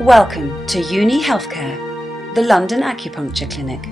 Welcome to Uni Healthcare, the London Acupuncture Clinic.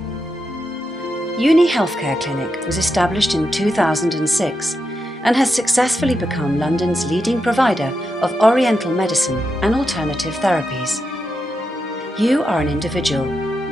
Uni Healthcare Clinic was established in 2006 and has successfully become London's leading provider of Oriental medicine and alternative therapies. You are an individual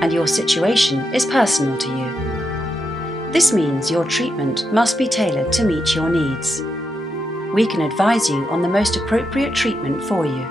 and your situation is personal to you. This means your treatment must be tailored to meet your needs. We can advise you on the most appropriate treatment for you.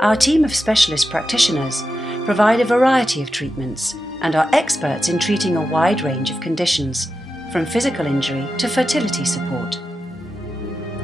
Our team of specialist practitioners provide a variety of treatments and are experts in treating a wide range of conditions, from physical injury to fertility support.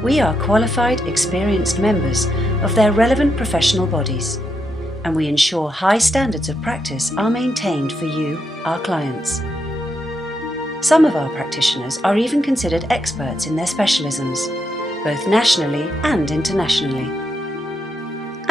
We are qualified, experienced members of their relevant professional bodies, and we ensure high standards of practice are maintained for you, our clients. Some of our practitioners are even considered experts in their specialisms, both nationally and internationally.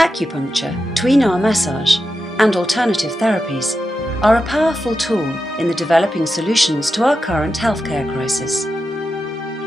Acupuncture, Tuina massage, and alternative therapies are a powerful tool in the developing solutions to our current healthcare crisis.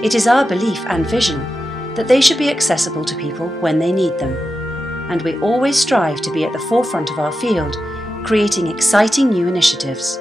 It is our belief and vision that they should be accessible to people when they need them, and we always strive to be at the forefront of our field, creating exciting new initiatives.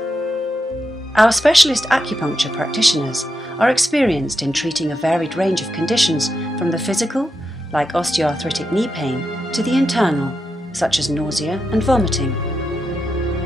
Our specialist acupuncture practitioners are experienced in treating a varied range of conditions from the physical, like osteoarthritic knee pain, to the internal, such as nausea and vomiting.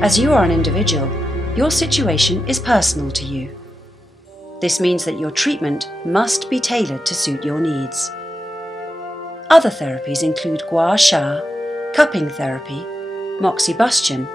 As you are an individual, your situation is personal to you. This means that your treatment must be tailored to suit your needs. Other therapies include gua sha, cupping therapy, moxibustion,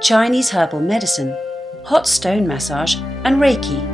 Chinese herbal medicine, hot stone massage, and Reiki.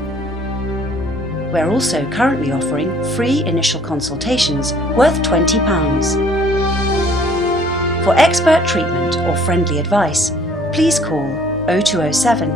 We're also currently offering free initial consultations worth £20. For expert treatment or friendly advice, please call 0207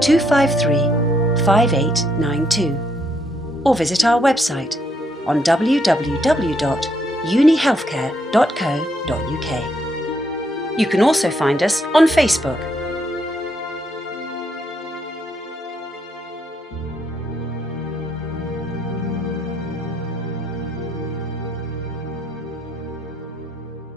253 5892 or visit our website on www.unihealthcare.co.uk. You can also find us on Facebook